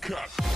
cut.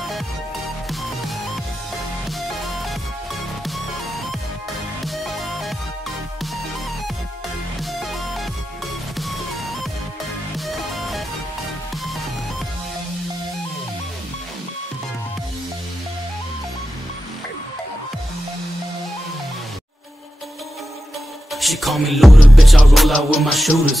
She call me Luda, bitch, I roll out with my shooters.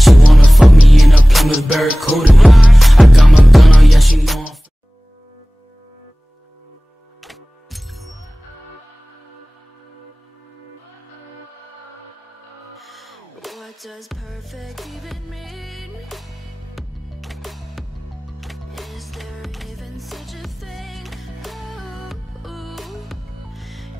She wanna fuck me in a Plymouth Barracuda. I got my gun on, yeah, she know I'm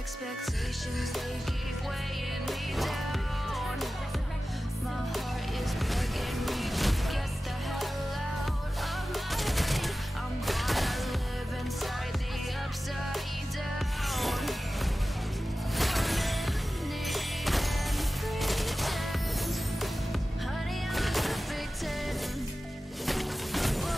expectations, they keep weighing me down. My heart is bugging me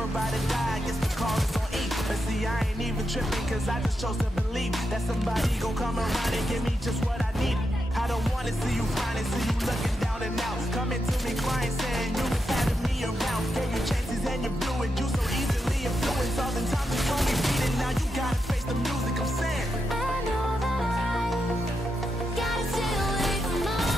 never about to die, I guess the call is on E. But see, I ain't even tripping, cause I just chose to believe that somebody gon' come around and give me just what I need. I don't wanna see you finally see you looking down and out. Coming to me crying, saying you was having me around. Gave you chances and you blew it. You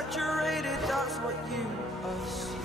Exaggerated. that's what you assume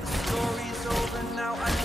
The story's over now, I